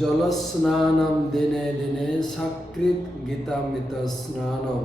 জলস্নানম দিনে দিনে সাকৃত গীতামৃত স্নানম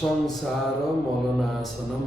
সংসার মলনাশনম।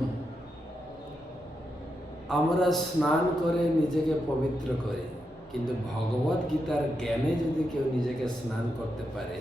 আমরা স্নান করে নিজেকে পবিত্র করি, কিন্তু ভগবত গীতার জ্ঞানে যদি কেউ নিজেকে স্নান করতে পারে,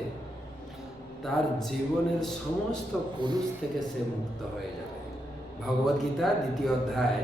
তার জীবনের সমস্ত কুরুষ থেকে সে মুক্ত হয়ে যাবে। ভগবত দ্বিতীয় অধ্যায়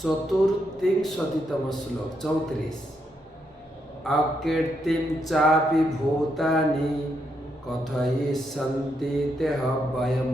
চতুর্থিংশতিতম শ্লোক চৌত্রিশ। অকীর্তিম চাপি ভূতানি কথয়িষ্যন্তি তেহ বয়ম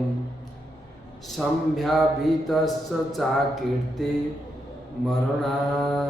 সম্ভ্যাবিতস্য চা কীর্তি মরণাদতিরিচ্যতে।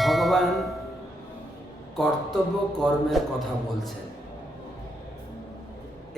ভগবান কর্তব্য কর্মের কথা বলছেন।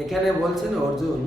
এখানে বলছেন অর্জুন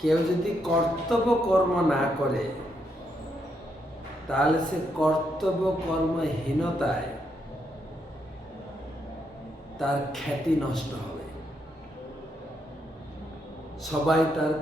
কেউ যদি কর্তব্য কর্ম না করে, তাহলে সে কর্তব্য কর্মহীনতায় তার খ্যাতি নষ্ট হবে। সবাই তার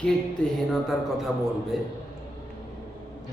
কীর্তিহীনতার কথা বলবে।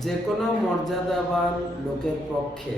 যে কোনো মর্যাদাবান লোকের পক্ষে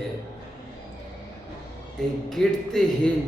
এই কীর্তিহীন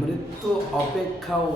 মৃত্যু অপেক্ষাও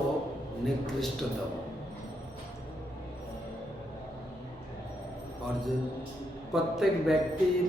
নিকৃষ্টতম। অর্জুন। প্রত্যেক ব্যক্তির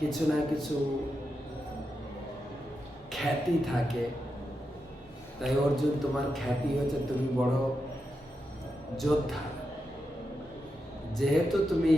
কিছু না কিছু খ্যাতি থাকে। তাই অর্জুন, তোমার খ্যাতি হচ্ছে তুমি বড় যোদ্ধা। যেহেতু তুমি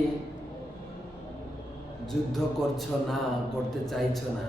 যুদ্ধ করছ না, করতে চাইছো না,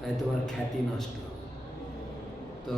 তাই তোমার খ্যাতি নষ্ট। তো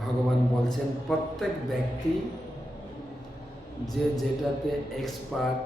ভগবান বলছেন, প্রত্যেক ব্যক্তি যে যেটাতে এক্সপার্ট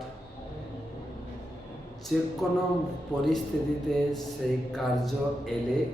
যে কোনো পরিস্থিতিতে সেই কার্য এলে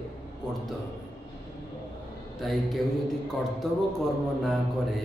করতে হবে। তাই কেউ যদি কর্তব্য কর্ম না করে,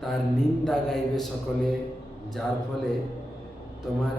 তার নিন্দা গাইবে সকলে, যার ফলে তোমার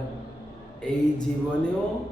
এই জীবনেও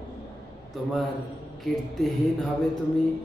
তোমার কীর্তিহীন হবে তুমি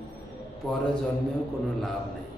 পরে জন্মেও কোনো লাভ নেই।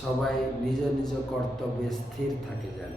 সবাই নিজ নিজ কর্তব্যে স্থির থাকে যেন।